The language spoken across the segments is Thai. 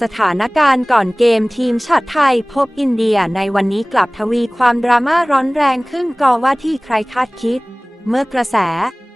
สถานการณ์ก่อนเกมทีมชาติไทยพบอินเดียในวันนี้กลับทวีความดราม่าร้อนแรงขึ้นกอว่าที่ใครคาดคิด เมื่อกระแส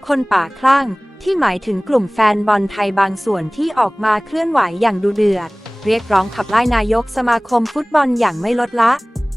คนป่าคลั่ง ที่หมายถึงกลุ่มแฟนบอลไทยบางส่วนที่ออกมาเคลื่อนไหวอย่างดุเดือด เรียกร้องขับไล่นายกสมาคมฟุตบอลอย่างไม่ลดละ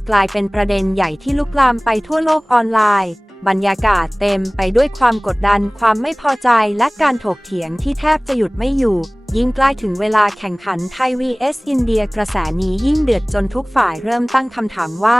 กลายเป็นประเด็นใหญ่ที่ลุกลามไปทั่วโลกออนไลน์ บรรยากาศเต็มไปด้วยความกดดันความไม่พอใจและการถกเถียงที่แทบจะหยุดไม่อยู่ ยิ่งใกล้ถึงเวลาแข่งขันไทย vs อินเดียกระแสนี้ยิ่งเดือดจนทุกฝ่ายเริ่มตั้งคำถามว่า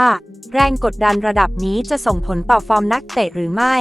แรงกดดันระดับนี้จะส่งผลต่อฟอร์มนักเตะหรือไม่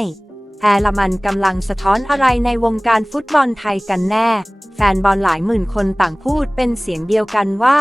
แอลมันกำลังสะท้อนอะไรในวงการฟุตบอลไทยกันแน่ แฟนบอลหลายหมื่นคนต่างพูดเป็นเสียงเดียวกันว่า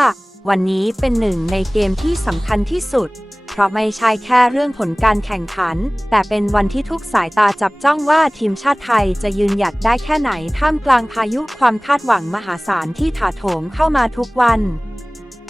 วันนี้เป็นหนึ่งในเกมที่สำคัญที่สุด ราะไม่ใช่แค่เรื่องผลการแข่งขัน แต่เป็นวันที่ทุกสายตาจับจ้องว่าทีมชาติไทยจะยืนหยัดได้แค่ไหนท่ามกลางพายุความคาดหวังมหาศาลที่ถาโถมเข้ามาทุกวัน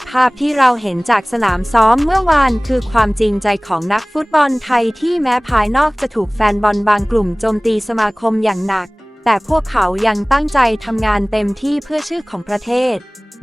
ภาพที่เราเห็นจากสนามซ้อมเมื่อวานคือความจริงใจของนักฟุตบอลไทยที่แม้ภายนอกจะถูกแฟนบอลบางกลุ่มโจมตีสมาคมอย่างหนัก แต่พวกเขายังตั้งใจทำงานเต็มที่เพื่อชื่อของประเทศ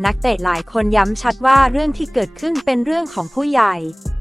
นักเตะหลายคนย้ำชัดว่าเรื่องที่เกิดขึ้นเป็นเรื่องของผู้ใหญ่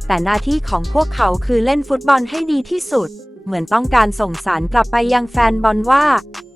แต่หน้าที่ของพวกเขาคือเล่นฟุตบอลให้ดีที่สุด เหมือนต้องการส่งสารกลับไปยังแฟนบอลว่า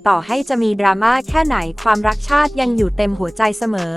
ต่อให้จะมีดราม่าแค่ไหนความรักชาติยังอยู่เต็มหัวใจเสมอ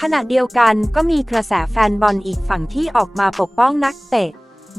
ขณะเดียวกันก็มีกระแสแฟนบอลอีกฝั่งที่ออกมาปกป้องนักเตะ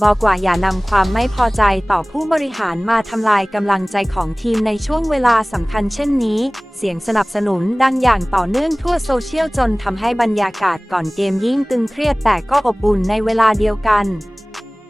บอกว่าอย่านำความไม่พอใจต่อผู้บริหารมาทำลายกำลังใจของทีมในช่วงเวลาสำคัญเช่นนี้ เสียงสนับสนุนดังอย่างต่อเนื่องทั่วโซเชียลจนทำให้บรรยากาศก่อนเกมยิ่งตึงเครียดแต่ก็อบอุ่นในเวลาเดียวกัน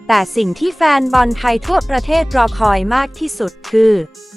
แต่สิ่งที่แฟนบอลไทยทั่วประเทศรอคอยมากที่สุดคือ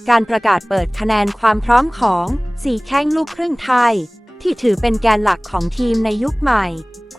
การประกาศเปิดคะแนนความพร้อมของสีแข้งลูกครึ่งไทย ที่ถือเป็นแกนหลักของทีมในยุคใหม่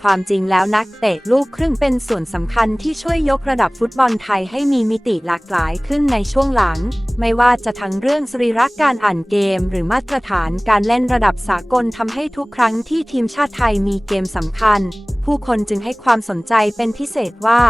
ความจริงแล้วนักเตะลูกครึ่งเป็นส่วนสำคัญที่ช่วยยกระดับฟุตบอลไทยให้มีมิติหลากหลายขึ้นในช่วงหลัง ไม่ว่าจะทั้งเรื่องสรีระการอ่านเกม หรือมาตรฐานการเล่นระดับสากลทำให้ทุกครั้งที่ทีมชาติไทยมีเกมสำคัญ ผู้คนจึงให้ความสนใจเป็นพิเศษว่า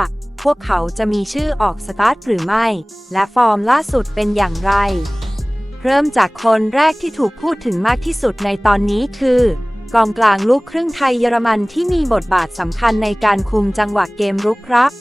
พวกเขาจะมีชื่อออกสตาร์ทหรือไม่ และฟอร์มล่าสุดเป็นอย่างไร เริ่มจากคนแรกที่ถูกพูดถึงมากที่สุดในตอนนี้คือ กองกลางลูกครึ่งไทยเยอรมันที่มีบทบาทสำคัญในการคุมจังหวะเกมรุกรับ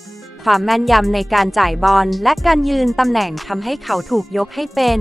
ความแม่นยำในการจ่ายบอลและการยืนตำแหน่งทำให้เขาถูกยกให้เป็น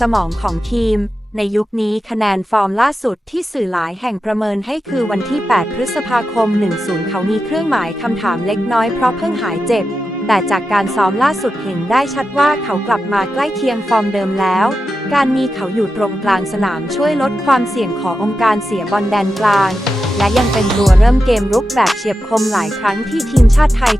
สมองของทีม ในยุคนี้คะแนนฟอร์มล่าสุดที่สื่อหลายแห่งประเมินให้คือวันที่ 8 พฤษภาคม 10 เขามีเครื่องหมายคำถามเล็กน้อยเพราะเพิ่งหายเจ็บ แต่จากการซ้อมล่าสุดเห็นได้ชัดว่าเขากลับมาใกล้เคียงฟอร์มเดิมแล้ว การมีเขาอยู่ตรงกลางสนามช่วยลดความเสี่ยงขององค์การเสียบอลแดนกลาง และยังเป็นตัวเริ่มเกมรุกแบบเฉียบคมหลายครั้งที่ทีมชาติไทย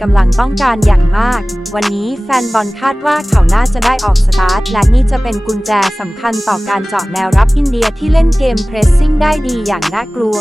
กำลังต้องการอย่างมาก วันนี้แฟนบอลคาดว่าเขาน่าจะได้ออกสตาร์ท และนี่จะเป็นกุญแจสำคัญต่อการเจาะแนวรับอินเดียที่เล่นเกมเพรสซิ่งได้ดีอย่างน่ากลัว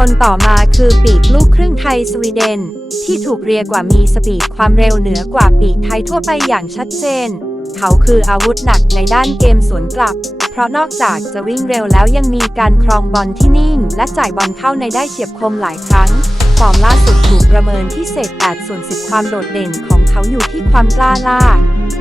คนต่อมาคือปีกลูกครึ่งไทยสวีเดน ที่ถูกเรียกว่ามีสปีดความเร็วเหนือกว่าปีกไทยทั่วไปอย่างชัดเจน เขาคืออาวุธหนักในด้านเกมสวนกลับ เพราะนอกจากจะวิ่งเร็วแล้วยังมีการครองบอลที่นิ่ง และจ่ายบอลเข้าในได้เฉียบคมหลายครั้งฟอร์มล่าสุดถูกประเมินที่เศษ8ส่วน10 ความโดดเด่นของเขาอยู่ที่ความกล้าล่า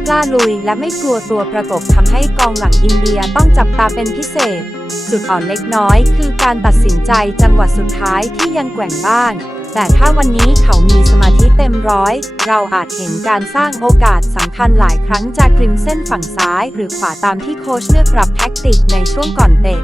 กล้าลุยและไม่กลัวตัวประกบทำให้กองหลังอินเดียต้องจับตาเป็นพิเศษ จุดอ่อนเล็กน้อยคือการตัดสินใจจังหวะสุดท้ายที่ยังแกว่งบ้าง แต่ถ้าวันนี้เขามีสมาธิเต็มร้อย เราอาจเห็นการสร้างโอกาสสำคัญหลายครั้งจากริมเส้นฝั่งซ้าย หรือขวาตามที่โค้ชเลือกปรับแท็กติกในช่วงก่อนเตะ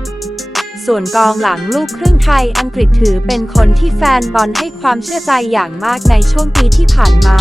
ส่วนกองหลังลูกครึ่งไทยอังกฤษถือเป็นคนที่แฟนบอลให้ความเชื่อใจอย่างมากในช่วงปีที่ผ่านมา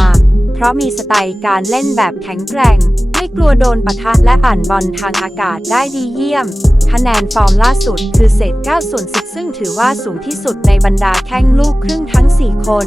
เพราะมีสไตล์การเล่นแบบแข็งแกร่ง ไม่กลัวโดนปะทะและอ่านบอลทางอากาศได้ดีเยี่ยม คะแนนฟอร์มล่าสุดคือเศษ9ส่วน10 ซึ่งถือว่าสูงที่สุดในบรรดาแข้งลูกครึ่งทั้ง 4 คน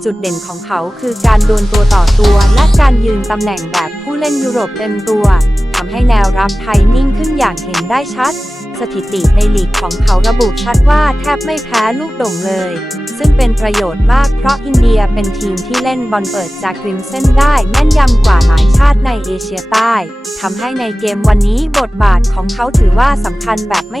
จุดเด่นของเขาคือการโดนตัวต่อตัว และการยืนตำแหน่งแบบผู้เล่นยุโรปเต็มตัวทำให้แนวรับไทยนิ่งขึ้นอย่างเห็นได้ชัด สถิติในลีกของเขาระบุชัดว่าแทบไม่แพ้ลูกโด่งเลย ซึ่งเป็นประโยชน์มากเพราะอินเดียเป็นทีมที่เล่นบอลเปิดจากริมเส้นได้แม่นยำกว่าหลายชาติในเอเชียใต้ทำให้ในเกมวันนี้บทบาทของเขาถือว่าสำคัญแบบไม่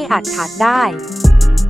อาจขาดได้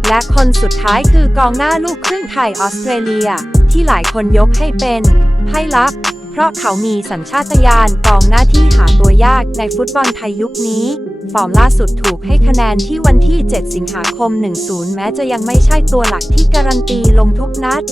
และคนสุดท้ายคือกองหน้าลูกครึ่งไทยออสเตรเลีย ที่หลายคนยกให้เป็นไพ่ลับเพราะเขามีสัญชาตญาณกองหน้าที่หาตัวยากในฟุตบอลไทยยุคนี้ ฟอร์มล่าสุดถูกให้คะแนนที่วันที่ 7 สิงหาคม 10 แม้จะยังไม่ใช่ตัวหลักที่การันตีลงทุกนัด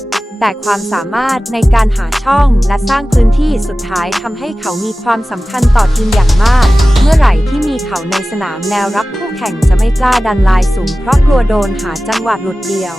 แต่ความสามารถในการหาช่องและสร้างพื้นที่สุดท้ายทำให้เขามีความสำคัญต่อทีมอย่างมาก เมื่อไหร่ที่มีเขาในสนามแนวรับคู่แข่งจะไม่กล้าดันลายสูงเพราะกลัวโดนหาจังหวะหลุดเดียว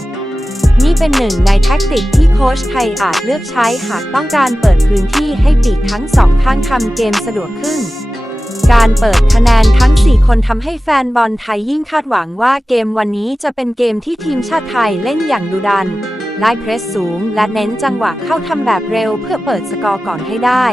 นี่เป็นหนึ่งในแท็กติกที่โค้ชไทยอาจเลือกใช้หากต้องการเปิดพื้นที่ให้ปีกทั้งสองข้างทำเกมสะดวกขึ้น การเปิดคะแนนทั้ง 4 คนทำให้แฟนบอลไทยยิ่งคาดหวังว่าเกมวันนี้จะเป็นเกมที่ทีมชาติไทยเล่นอย่างดุดัน ไล่เพรสสูง และเน้นจังหวะเข้าทำแบบเร็วเพื่อเปิดสกอร์ก่อนให้ได้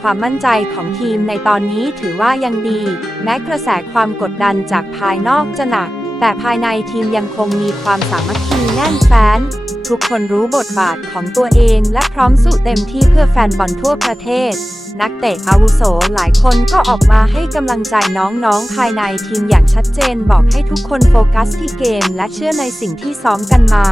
ความมั่นใจของทีมในตอนนี้ถือว่ายังดี แม้กระแสความกดดันจากภายนอกจะหนัก แต่ภายในทีมยังคงมีความสามัคคีแน่นแฟ้น ทุกคนรู้บทบาทของตัวเองและพร้อมสู้เต็มที่เพื่อแฟนบอลทั่วประเทศ นักเตะอาวุโสหลายคนก็ออกมาให้กำลังใจน้องๆ ภายในทีมอย่างชัดเจนบอกให้ทุกคนโฟกัสที่เกม และเชื่อในสิ่งที่ซ้อมกันมา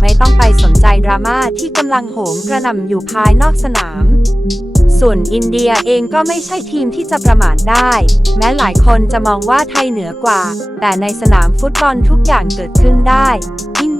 ไม่ต้องไปสนใจดราม่าที่กำลังโหมกระหน่ำอยู่ภายนอกสนามส่วนอินเดียเองก็ไม่ใช่ทีมที่จะประมาทได้ แม้หลายคนจะมองว่าไทยเหนือกว่า แต่ในสนามฟุตบอลทุกอย่างเกิดขึ้นได้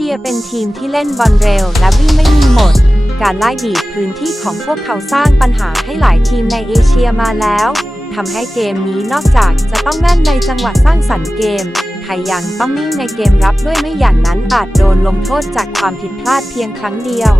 บียเป็นทีมที่เล่นบอลเร็วและวิ่งไม่มีหมด การไล่บีบพื้นที่ของพวกเขาสร้างปัญหาให้หลายทีมในเอเชียมาแล้วทำให้เกมนี้นอกจากจะต้องแม่นในจังหวะสร้างสรรค์เกมไทยยังต้องนิ่งในเกมรับด้วยไม่อย่างนั้นอาจโดนลงโทษจากความผิดพลาดเพียงครั้งเดียว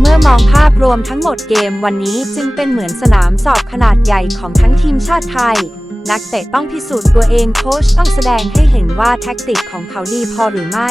เมื่อมองภาพรวมทั้งหมดเกมวันนี้จึงเป็นเหมือนสนามสอบขนาดใหญ่ของทั้งทีมชาติไทย นักเตะต้องพิสูจน์ตัวเองโค้ชต้องแสดงให้เห็นว่าแท็กติกของเขาดีพอหรือไม่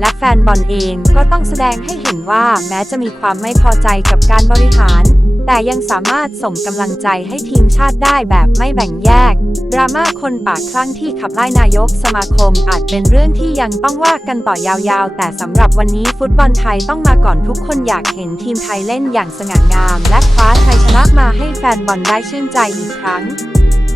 และแฟนบอลเองก็ต้องแสดงให้เห็นว่าแม้จะมีความไม่พอใจกับการบริหาร แต่ยังสามารถส่งกำลังใจให้ทีมชาติได้แบบไม่แบ่งแยก ดราม่าคนปากคลั่งที่ขับไล่นายกสมาคมอาจเป็นเรื่องที่ยังต้องว่ากันต่อยาวๆ แต่สำหรับวันนี้ฟุตบอลไทยต้องมาก่อนทุกคนอยากเห็นทีมไทยเล่นอย่างสง่างาม และคว้าชัยชนะมาให้แฟนบอลได้ชื่นใจอีกครั้ง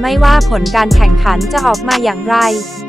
ไม่ว่าผลการแข่งขันจะออกมาอย่างไร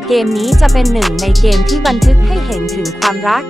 เกมนี้จะเป็นหนึ่งในเกมที่บันทึกให้เห็นถึงความรัก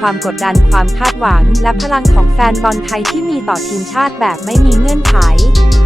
ความกดดันความคาดหวัง และพลังของแฟนบอลไทยที่มีต่อทีมชาติแบบไม่มีเงื่อนไข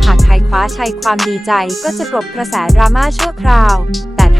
หากไทยคว้าชัยความดีใจก็จะกลบกระแสดราม่าชั่วคราว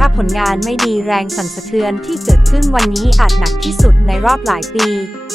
ถ้าผลงานไม่ดีแรงสั่นสะเทือนที่เกิดขึ้นวันนี้อาจหนักที่สุดในรอบหลายปี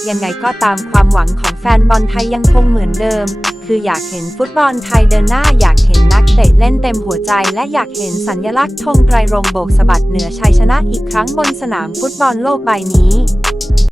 ยังไงก็ตามความหวังของแฟนบอลไทยยังคงเหมือนเดิม คืออยากเห็นฟุตบอลไทยเดินหน้าอยากเห็นนักเตะเล่นเต็มหัวใจ และอยากเห็นสัญลักษณ์ธงไตรรงโบกสะบัดเหนือชัยชนะอีกครั้งบนสนามฟุตบอลโลกใบนี้